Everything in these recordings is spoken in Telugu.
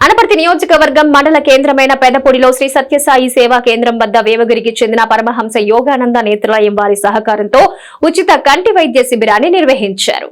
అనపర్తి నియోజకవర్గం మండల కేంద్రమైన పెదపొడిలో శ్రీ సత్యసాయి సేవా కేంద్రం వద్ద వేమగిరికి చెందిన పరమహంస యోగానంద నేత్రాలయం వారి సహకారంతో ఉచిత కంటి వైద్య శిబిరాన్ని నిర్వహించారు.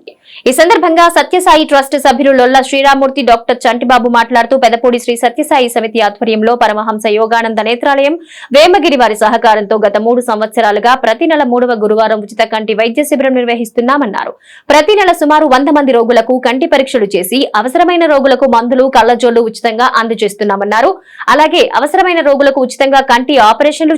ఈ సందర్భంగా సత్యసాయి ట్రస్ట్ సభ్యులు లొల్ల శ్రీరామూర్తి డాక్టర్ చంటిబాబు మాట్లాడుతూ పెదపూడి శ్రీ సత్యసాయి సమితి ఆధ్వర్యంలో పరమహంస యోగానంద నేత్రాలయం వేమగిరి వారి సహకారంతో గత మూడు సంవత్సరాలుగా ప్రతి నెల మూడవ గురువారం ఉచిత కంటి వైద్య శిబిరం నిర్వహిస్తున్నామన్నారు. ప్రతి నెల సుమారు వంద మంది రోగులకు కంటి పరీక్షలు చేసి అవసరమైన రోగులకు మందులు కళ్ళజోళ్ళు ఉచితంగా అందజేస్తున్నామన్నారు. అలాగే అవసరమైన రోగులకు ఉచితంగా కంటి ఆపరేషన్లు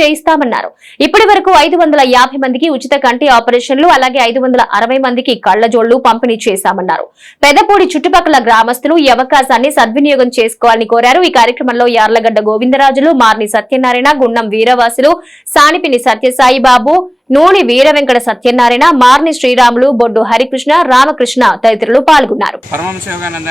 చేయిస్తామన్నారు. ఇప్పటి వరకు ఐదు వందల యాభై మందికి ఉచిత కంటి ఆపరేషన్లు అలాగే ఐదు వందల అరవై మందికి కళ్ళజోళ్ళు పంపిణీ చేశామన్నారు. పెదపూడి చుట్టుపక్కల గ్రామస్తులు ఈ అవకాశాన్ని సద్వినియోగం చేసుకోవాలని కోరారు. ఈ కార్యక్రమంలో యార్లగడ్డ గోవిందరాజులు మార్ని సత్యనారాయణ గుండం వీరవాసులు సానిపిని సత్యసాయిబాబు నూని నూనె వీర వెంకట సత్యనారాయణ మార్ని శ్రీరాములు బొడ్డు హరికృష్ణ రామకృష్ణ తదితరులు పాల్గొన్నారు. పరమం శివగానంద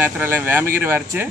నేత్రాలయం వేమగిరి వారిచే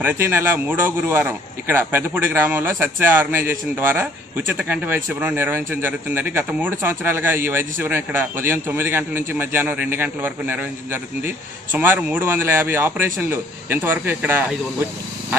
ప్రతి నెల మూడో గురువారం ఇక్కడ పెద్దపూడి గ్రామంలో సత్య ఆర్గనైజేషన్ ద్వారా ఉచిత కంటి వైద్య శిబిరం నిర్వహించడం జరుగుతుందండి. గత మూడు సంవత్సరాలుగా ఈ వైద్య శిబిరం ఇక్కడ ఉదయం తొమ్మిది గంటల నుంచి మధ్యాహ్నం రెండు గంటల వరకు నిర్వహించడం జరుగుతుంది. సుమారు మూడు వందల యాభై ఆపరేషన్లు ఇంతవరకు ఇక్కడ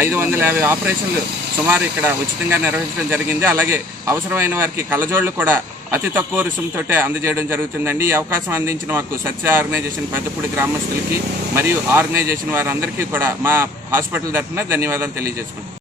ఐదు వందల యాభై. ఆపరేషన్లు సుమారు ఇక్కడ ఉచితంగా నిర్వహించడం జరిగింది. అలాగే అవసరమైన వారికి కళ్ళజోళ్ళు కూడా అతి తక్కువ రుసుముతో అందజేయడం జరుగుతుందండి. ఈ అవకాశం అందించిన మాకు సత్య ఆర్గనైజేషన్ పెద్దపూడి గ్రామస్తులకి మరియు ఆర్గనైజేషన్ వారందరికీ కూడా మా హాస్పిటల్ తరఫున ధన్యవాదాలు తెలియజేసుకుంటాం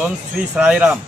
ఓం శ్రీ సాయిరామ్.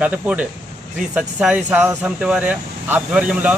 పెద్దపూడి శ్రీ సత్యసాయి సేవా సమితి వారి ఆధ్వర్యంలో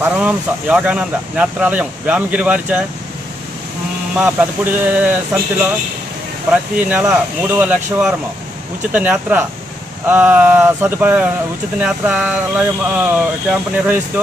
పరమహంస యోగానంద నేత్రాలయం వ్యామగిరి వారిచే మా పెదపూడి సమితిలో ప్రతి నెల మూడవ లక్ష వారము ఉచిత నేత్ర సదుపాయ ఉచిత నేత్రాలయం క్యాంపు నిర్వహిస్తూ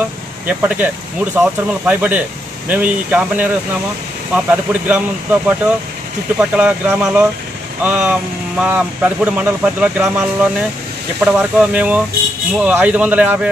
ఇప్పటికే మూడు సంవత్సరములు పైబడి మేము ఈ క్యాంపు నిర్వహిస్తున్నాము. మా పెదపూడి గ్రామంతో పాటు చుట్టుపక్కల గ్రామాల్లో మా పెదపూడి మండల పరిధిలో గ్రామాల్లోనే ఇప్పటి వరకు మేము ఐదు వందల యాభై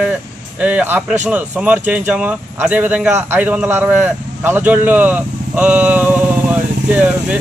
ఆపరేషన్లు సుమారు చేయించాము. అదేవిధంగా ఐదు వందల అరవై కళ్ళజోళ్ళు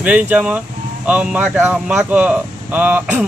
వేయించాము. మాకు మాకు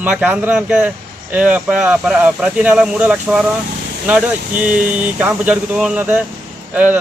మా కేంద్రానికి ప్రతి నెల మూడో లక్ష వారం నాడు ఈ క్యాంపు జరుగుతూ ఉన్నది.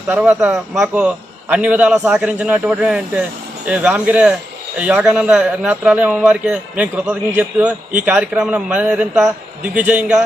తర్వాత మాకు అన్ని విధాలా సహకరించినటువంటి వ్యామగిరి యోగానంద నేత్రాలయం వారికి మేము కృతజ్ఞత చెప్తూ ఈ కార్యక్రమం మరింత దిగ్విజయంగా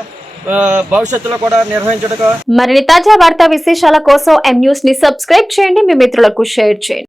భవిష్యత్తులో కూడా నిర్వహించడం మరిన్ని తాజా వార్తా విశేషాల కోసం ఎం న్యూస్ని సబ్స్క్రైబ్ చేయండి. మీ మిత్రులకు షేర్ చేయండి.